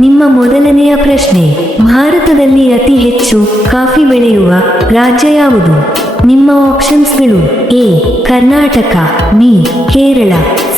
ನಿಮ್ಮ ಮೊದಲನೆಯ ಪ್ರಶ್ನೆ. ಭಾರತದಲ್ಲಿ ಅತಿ ಹೆಚ್ಚು ಕಾಫಿ ಬೆಳೆಯುವ ರಾಜ್ಯ ಯಾವುದು? ನಿಮ್ಮ ಆಪ್ಷನ್ಸ್ಗಳು A, Karnataka, B, Kerala,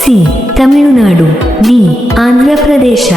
C, Tamil Nadu, D Andhra Pradesh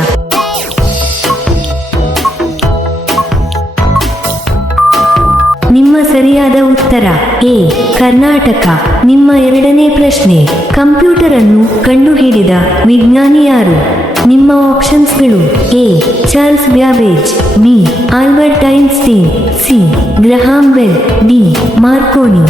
ನಿಮ್ಮ ಸರಿಯಾದ ಉತ್ತರ, ಎ, ಕರ್ನಾಟಕ. ನಿಮ್ಮ ಎರಡನೇ ಪ್ರಶ್ನೆ, ಕಂಪ್ಯೂಟರ್ ಅನ್ನು ಕಂಡುಹಿಡಿದ ವಿಜ್ಞಾನಿ ಯಾರು? ನಿಮ್ಮ ಆಪ್ಷನ್ಸ್ಗಳು A Charles Babbage B Albert Einstein C Graham Bell D Marconi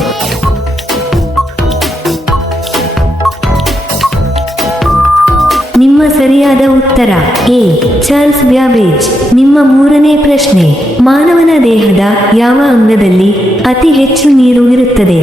ನಿಮ್ಮ ಸರಿಯಾದ ಉತ್ತರ ಎ ಚಾರ್ಲ್ಸ್ ಬ್ಯಾಬೇಜ್ ನಿಮ್ಮ ಮೂರನೇ ಪ್ರಶ್ನೆ, ಮಾನವನ ದೇಹದ ಯಾವ ಅಂಗದಲ್ಲಿ ಅತಿ ಹೆಚ್ಚು ನೀರು ಇರುತ್ತದೆ?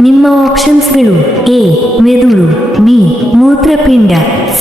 ನಿಮ್ಮ ಆಪ್ಷನ್ಸ್ಗಳು ಎ ಮೆದುಳು ಬಿ ಮೂತ್ರಪಿಂಡ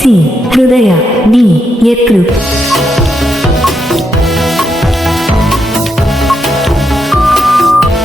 ಸಿ ಹೃದಯ ಡಿ ಎತ್ತು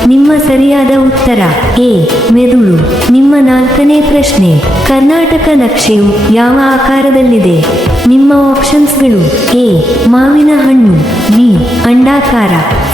ನಿಮ್ಮ ಸರಿಯಾದ ಉತ್ತರ ಎ ಮೆದುಳು. ನಿಮ್ಮ ನಾಲ್ಕನೇ ಪ್ರಶ್ನೆ, ಕರ್ನಾಟಕ ನಕ್ಷೆಯು ಯಾವ ಆಕಾರದಲ್ಲಿದೆ? ನಿಮ್ಮ ಆಪ್ಷನ್ಸ್ಗಳು ಎ ಮಾವಿನ ಹಣ್ಣು ಬಿ ಅಂಡಾಕಾರ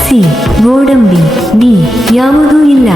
ಸಿ ಗೋಡಂಬಿ ಡಿ ಯಾವುದೂ ಇಲ್ಲ.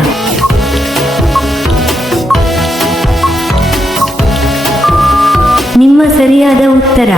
ನಿಮ್ಮ ಸರಿಯಾದ ಉತ್ತರ.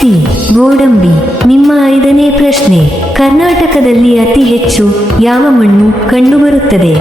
ಸಿ. ಗೋಡಂಬಿ. ನಿಮ್ಮ ಐದನೇ ಪ್ರಶ್ನೆ. ಕರ್ನಾಟಕದಲ್ಲಿ ಅತಿ ಹೆಚ್ಚು ಯಾವ ಮಣ್ಣು ಕಂಡುಬರುತ್ತದೆ?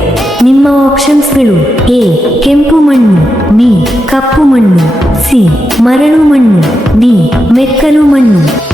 ನಿಮ್ಮ ಆಪ್ಷನ್ಸ್ಗಳು ಎ. ಕೆಂಪು ಮಣ್ಣು, ಬಿ. ಕಪ್ಪು ಮಣ್ಣು, ಸಿ. ಮರಳು ಮಣ್ಣು, ಡಿ. ಮೆಕ್ಕಲು ಮಣ್ಣು.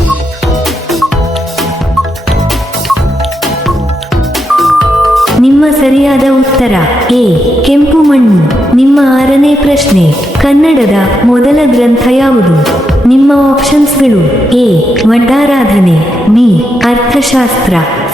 ಸರಿಯಾದ ಉತ್ತರ. ಎ. ಕೆಂಪು ಮಣ್ಣು. ನಿಮ್ಮ ಆರನೇ ಪ್ರಶ್ನೆ. ಕನ್ನಡದ ಮೊದಲ ಗ್ರಂಥ ಯಾವುದು? ನಿಮ್ಮ ಆಪ್ಷನ್ಸ್ಗಳು. A. Vaddaradhane B. Arthashastra.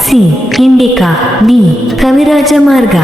C. Indica. D. Kaviraja Marga.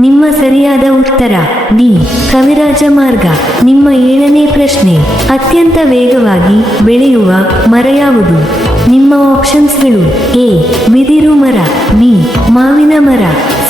ನಿಮ್ಮ ಸರಿಯಾದ ಉತ್ತರ. ಡಿ. ಕವಿರಾಜ ಮಾರ್ಗ. ನಿಮ್ಮ ಏಳನೇ ಪ್ರಶ್ನೆ. ಅತ್ಯಂತ ವೇಗವಾಗಿ ಬೆಳೆಯುವ ಮರ ಯಾವುದು? ನಿಮ್ಮ ಆಪ್ಷನ್ಸ್ಗಳು ಎ, ಬಿದಿರು ಮರ, ಬಿ, ಮಾವಿನ ಮರ,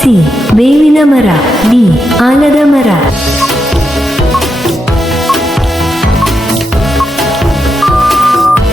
ಸಿ, ಬೇವಿನ ಮರ, ಡಿ, ಆಲದ ಮರ.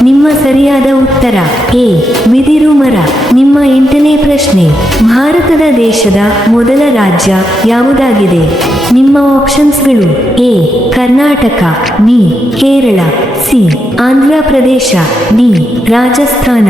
ನಿಮ್ಮ ಸರಿಯಾದ ಉತ್ತರ ಎ, ಬಿದಿರು ಮರ. ನಿಮ್ಮ ಎಂಟನೇ ಪ್ರಶ್ನೆ, ಭಾರತದ ದೇಶದ ಮೊದಲ ರಾಜ್ಯ ಯಾವುದಾಗಿದೆ? ನಿಮ್ಮ ಆಪ್ಷನ್ಸ್ಗಳು A Karnataka B Kerala C Andhra Pradesh D Rajasthan.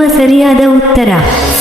ನಿಮ್ಮ ಸರಿಯಾದ ಉತ್ತರ.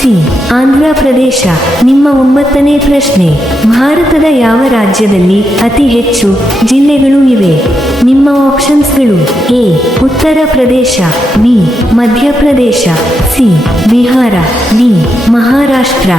ಸಿ. ಆಂಧ್ರ ಪ್ರದೇಶ ನಿಮ್ಮ ಒಂಬತ್ತನೇ ಪ್ರಶ್ನೆ. ಭಾರತದ ಯಾವ ರಾಜ್ಯದಲ್ಲಿ ಅತಿ ಹೆಚ್ಚು ಜಿಲ್ಲೆಗಳು ಇವೆ? ನಿಮ್ಮ ಆಪ್ಷನ್ಸ್ಗಳು A. Uttar Pradesh, B. Madhya Pradesh, C. Bihar, D. Maharashtra.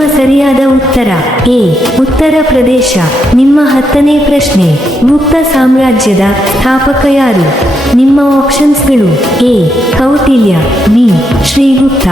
ನಿಮ್ಮ ಸರಿಯಾದ ಉತ್ತರ. ಎ. ಉತ್ತರ ಪ್ರದೇಶ. ನಿಮ್ಮ ಹತ್ತನೇ ಪ್ರಶ್ನೆ. ಗುಪ್ತ ಸಾಮ್ರಾಜ್ಯದ ಸ್ಥಾಪಕ ಯಾರು? ನಿಮ್ಮ ಆಪ್ಷನ್ಸ್ಗಳು. A. Kautilya. B. Srigupta.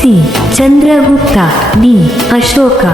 C. Chandragupta. D. Ashoka.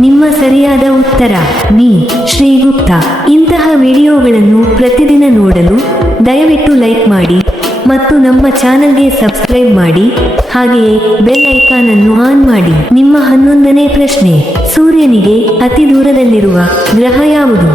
ನಿಮ್ಮ ಸರಿಯಾದ ಉತ್ತರ. ಬಿ. ಶ್ರೀಗುಪ್ತ. ಇಂತಹ ವಿಡಿಯೋಗಳನ್ನು ಪ್ರತಿದಿನ ನೋಡಲು ದಯವಿಟ್ಟು ಲೈಕ್ ಮಾಡಿ. ಮತ್ತು ನಮ್ಮ ಚಾನಲ್ಗೆ ಸಬ್ಸ್ಕ್ರೈಬ್ ಮಾಡಿ, ಹಾಗೆಯೇ ಬೆಲ್ ಐಕಾನ್ ಅನ್ನು ಆನ್ ಮಾಡಿ. ನಿಮ್ಮ ಹನ್ನೊಂದನೇ ಪ್ರಶ್ನೆ, ಸೂರ್ಯನಿಗೆ ಅತಿ ದೂರದಲ್ಲಿರುವ ಗ್ರಹ ಯಾವುದು?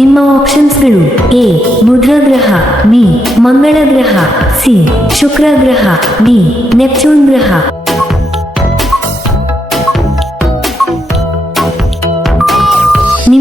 ನಿಮ್ಮ ಆಪ್ಷನ್ಸ್ಗಳು ಎ, ಬುಧ ಗ್ರಹ, ಬಿ, ಮಂಗಳ ಗ್ರಹ, ಸಿ, ಶುಕ್ರ ಗ್ರಹ, ಡಿ, ನೆಪ್ಚೂನ್ ಗ್ರಹ.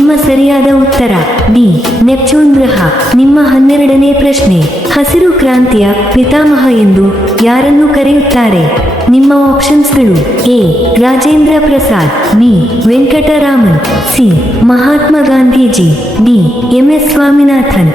ನಿಮ್ಮ ಸರಿಯಾದ ಉತ್ತರ. ಡಿ. ನೆಪ್ಚೂನ್ ಗ್ರಹ ನಿಮ್ಮ ಹನ್ನೆರಡನೇ ಪ್ರಶ್ನೆ. ಹಸಿರು ಕ್ರಾಂತಿಯ ಪಿತಾಮಹ ಎಂದು ಯಾರನ್ನು ಕರೆಯುತ್ತಾರೆ? ನಿಮ್ಮ ಆಪ್ಷನ್ಸ್ಗಳು A. Rajendra Prasad. B. Venkataraman. C. Mahatma Gandhiji. D. M. S. Swaminathan.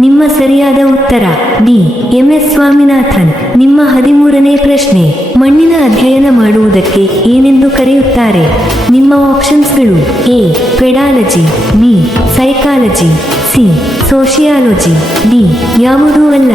ನಿಮ್ಮ ಸರಿಯಾದ ಉತ್ತರ. D M. ಎಸ್. ಸ್ವಾಮಿನಾಥನ್. ನಿಮ್ಮ ಹದಿಮೂರನೇ ಪ್ರಶ್ನೆ. ಮಣ್ಣಿನ ಅಧ್ಯಯನ ಮಾಡುವುದಕ್ಕೆ ಏನೆಂದು ಕರೆಯುತ್ತಾರೆ? ನಿಮ್ಮ ಆಪ್ಷನ್ಸ್ಗಳು A. Pedology, B. Psychology, C. Sociology, D. ಯಾವುದೂ ಅಲ್ಲ.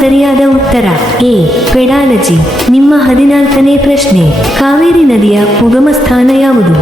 ಸರಿಯಾದ ಉತ್ತರ. ಎ. ಪೆಡಾಲಜಿ. ನಿಮ್ಮ ಹದಿನಾಲ್ಕನೇ ಪ್ರಶ್ನೆ. ಕಾವೇರಿ ನದಿಯ ಉಗಮ ಸ್ಥಾನ ಯಾವುದು?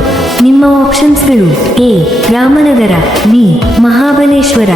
ನಿಮ್ಮ ಆಪ್ಷನ್ಸ್ಗಳು A. Ramanagara. B. Mahabaleshwar.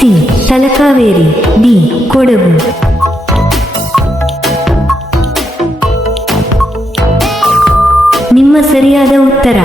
C. Talakaveri. D. Kodagu. ನಿಮ್ಮ ಸರಿಯಾದ ಉತ್ತರ.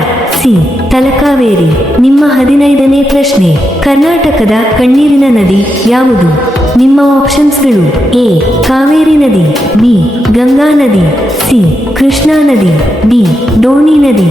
ಸಿ. ತಲಕಾವೇರಿ. ನಿಮ್ಮ ಹದಿನೈದನೇ ಪ್ರಶ್ನೆ. ಕರ್ನಾಟಕದ ಕಣ್ಣೀರಿನ ನದಿ ಯಾವುದು? ನಿಮ್ಮ ಆಪ್ಷನ್ಸ್ಗಳು ಎ, ಕಾವೇರಿ ನದಿ, ಬಿ, ಗಂಗಾ ನದಿ, ಸಿ, ಕೃಷ್ಣಾ ನದಿ, ಡಿ ಡೋಣಿ ನದಿ.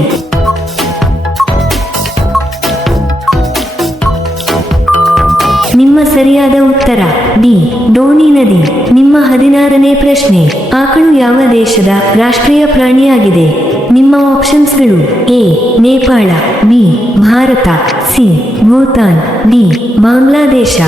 ನಿಮ್ಮ ಸರಿಯಾದ ಉತ್ತರ, ಡಿ ಡೋಣಿ ನದಿ. ನಿಮ್ಮ ಹದಿನಾರನೇ ಪ್ರಶ್ನೆ, ಆಕಳು ಯಾವ ದೇಶದ ರಾಷ್ಟ್ರೀಯ ಪ್ರಾಣಿಯಾಗಿದೆ? ನಿಮ್ಮ ಆಪ್ಷನ್ಸ್ಗಳು A, Nepal, B, Bharat, C, Bhutan, D, Bangladesh.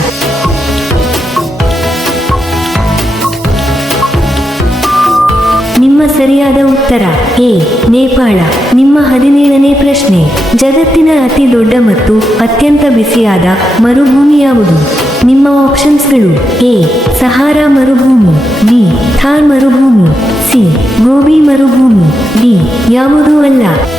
ಸರಿಯಾದ ಉತ್ತರ. ಎ. ನೇಪಾಳ. ನಿಮ್ಮ ಹದಿನೇಳನೇ ಪ್ರಶ್ನೆ. ಜಗತ್ತಿನ ಅತಿ ದೊಡ್ಡ ಮತ್ತು ಅತ್ಯಂತ ಬಿಸಿಯಾದ ಮರುಭೂಮಿ ಯಾವುದು? ನಿಮ್ಮ ಆಪ್ಷನ್ಸ್ಗಳು. ಎ. ಸಹಾರಾ ಮರುಭೂಮಿ. ಬಿ. ಥಾರ್ ಮರುಭೂಮಿ. ಸಿ. ಗೋಬಿ ಮರುಭೂಮಿ. ಡಿ. ಯಾವುದೂ ಅಲ್ಲ?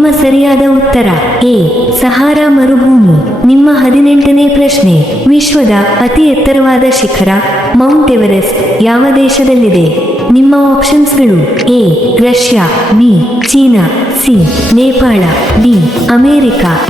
ನಿಮ್ಮ ಸರಿಯಾದ ಉತ್ತರ. ಎ. ಸಹಾರಾ ಮರುಭೂಮಿ. ನಿಮ್ಮ ಹದಿನೆಂಟನೇ ಪ್ರಶ್ನೆ. ವಿಶ್ವದ ಅತಿ ಎತ್ತರವಾದ ಶಿಖರ, ಮೌಂಟ್ ಎವರೆಸ್ಟ್ ಯಾವ ದೇಶದಲ್ಲಿದೆ? ನಿಮ್ಮ ಆಪ್ಷನ್ಸ್ಗಳು A. Russia. B. China. C. Nepal. D. America.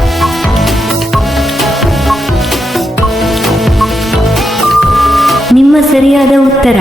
ನಿಮ್ಮ ಸರಿಯಾದ ಉತ್ತರ.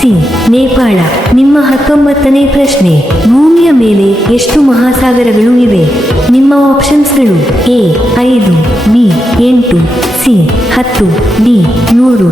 ಸಿ, ನೇಪಾಳ. ನಿಮ್ಮ ಹತ್ತೊಂಬತ್ತನೇ ಪ್ರಶ್ನೆ. ಭೂಮಿಯ ಮೇಲೆ ಎಷ್ಟು ಮಹಾಸಾಗರಗಳು ಇವೆ? ನಿಮ್ಮ ಆಪ್ಷನ್ಸ್ಗಳು ಎ, ಐದು, ಬಿ, ಎಂಟು, ಸಿ, ಹತ್ತು, ಡಿ ನೂರು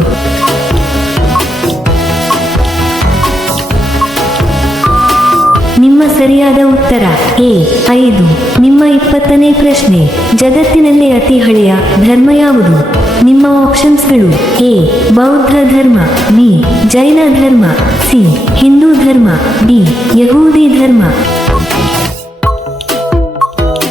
ನಿಮ್ಮ ಸರಿಯಾದ ಉತ್ತರ ಎ, ಐದು. ನಿಮ್ಮ ಇಪ್ಪತ್ತನೇ ಪ್ರಶ್ನೆ. ಜಗತ್ತಿನಲ್ಲಿ ಅತಿ ಹಳೆಯ ಧರ್ಮ ಯಾವುದು? ನಿಮ್ಮ ಆಪ್ಷನ್ಸ್ಗಳು ಎ ಬೌದ್ಧ ಧರ್ಮ ಬಿ ಜೈನ ಧರ್ಮ ಸಿ ಹಿಂದೂ ಧರ್ಮ ಡಿ ಯಹೂದಿ ಧರ್ಮ.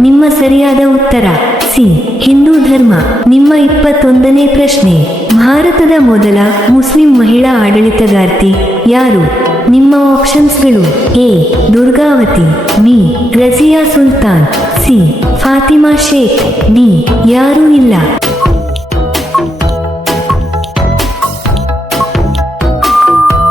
ನಿಮ್ಮ ಸರಿಯಾದ ಉತ್ತರ ಸಿ ಹಿಂದೂ ಧರ್ಮ. ನಿಮ್ಮ ಇಪ್ಪತ್ತೊಂದನೇ ಪ್ರಶ್ನೆ, ಭಾರತದ ಮೊದಲ ಮುಸ್ಲಿಂ ಮಹಿಳಾ ಆಡಳಿತಗಾರ್ತಿ ಯಾರು? ನಿಮ್ಮ ಆಪ್ಷನ್ಸ್ಗಳು A, Durgavati, B, Razia Sultan, C, Fatima Sheikh, D, ಯಾರೂ ಇಲ್ಲ.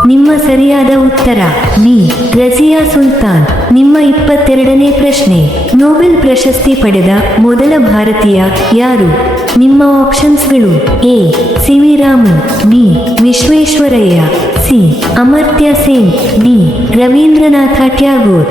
ನಿಮ್ಮ ಸರಿಯಾದ ಉತ್ತರ, ಬಿ, ರಜಿಯಾ ಸುಲ್ತಾನ್. ನಿಮ್ಮ ಇಪ್ಪತ್ತೆರಡನೇ ಪ್ರಶ್ನೆ, ನೊಬೆಲ್ ಪ್ರಶಸ್ತಿ ಪಡೆದ ಮೊದಲ ಭಾರತೀಯ ಯಾರು? ನಿಮ್ಮ ಆಪ್ಷನ್ಸ್ಗಳು A C V Raman B, Visvesvaraya. C Amartya Sen D Rabindranath Tagore.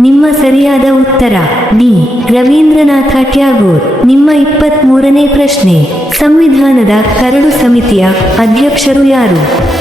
ನಿಮ್ಮ ಸರಿಯಾದ ಉತ್ತರ ಡಿ ರವೀಂದ್ರನಾಥ ಟ್ಯಾಗೋರ್. ನಿಮ್ಮ ಇಪ್ಪತ್ತ್ ಮೂರನೇ ಪ್ರಶ್ನೆ. ಸಂವಿಧಾನದ ಕರಡು ಸಮಿತಿಯ ಅಧ್ಯಕ್ಷರು ಯಾರು?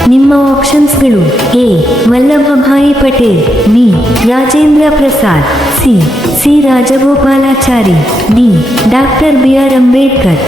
ನಿಮ್ಮ ಆಪ್ಷನ್ಸ್ಗಳು A. Vallabhbhai Patel, B. Rajendra Prasad, C. C. Rajagopalachari, D. Doctor B. R. Ambedkar.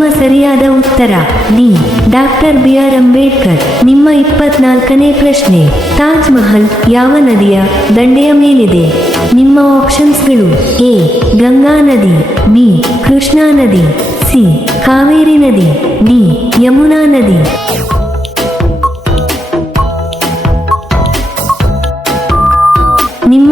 ನಿಮ್ಮ ಸರಿಯಾದ ಉತ್ತರ. D. Doctor B R Ambedkar. ನಿಮ್ಮ ಇಪ್ಪತ್ನಾಲ್ಕನೇ ಪ್ರಶ್ನೆ. ತಾಜ್ ಮಹಲ್ ಯಾವ ನದಿಯ ದಂಡೆಯ ಮೇಲಿದೆ? ನಿಮ್ಮ ಆಪ್ಷನ್ಸ್ಗಳು ಎ. ಗಂಗಾ ನದಿ, ಬಿ. ಕೃಷ್ಣಾ ನದಿ, ಸಿ. ಕಾವೇರಿ ನದಿ, ಡಿ. ಯಮುನಾ ನದಿ.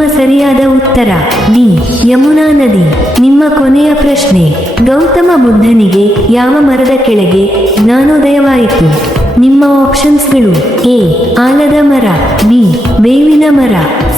ಸರಿಯಾದ ಉತ್ತರ. ಡಿ ಯಮುನಾ ನದಿ. ನಿಮ್ಮ ಕೊನೆಯ ಪ್ರಶ್ನೆ. ಗೌತಮ ಬುದ್ಧನಿಗೆ ಯಾವ ಮರದ ಕೆಳಗೆ ಜ್ಞಾನೋದಯವಾಯಿತು? ನಿಮ್ಮ ಆಪ್ಷನ್ಸ್ಗಳು. ಎ. ಆಲದ ಮರ. ಬಿ. ಬೇವಿನ ಮರ.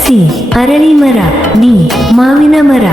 ಸಿ. ಅರಳಿ ಮರ. ಡಿ. ಮಾವಿನ ಮರ.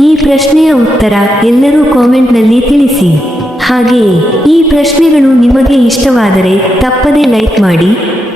ಈ ಪ್ರಶ್ನೆಯ ಉತ್ತರ ಎಲ್ಲರೂ ಕಾಮೆಂಟ್ನಲ್ಲಿ ತಿಳಿಸಿ. ಹಾಗೆಯೇ ಈ ಪ್ರಶ್ನೆಗಳು ನಿಮಗೆ ಇಷ್ಟವಾದರೆ ತಪ್ಪದೇ ಲೈಕ್ ಮಾಡಿ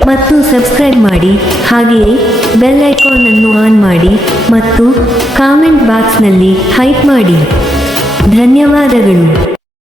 ಮತ್ತು ಸಬ್ಸ್ಕ್ರೈಬ್ ಮಾಡಿ. ಹಾಗೆಯೇ ಬೆಲ್ ಐಕಾನ್ ಅನ್ನು ಆನ್ ಮಾಡಿ ಮತ್ತು ಕಾಮೆಂಟ್ ಬಾಕ್ಸ್ನಲ್ಲಿ ಹೈಪ್ ಮಾಡಿ. ಧನ್ಯವಾದಗಳು.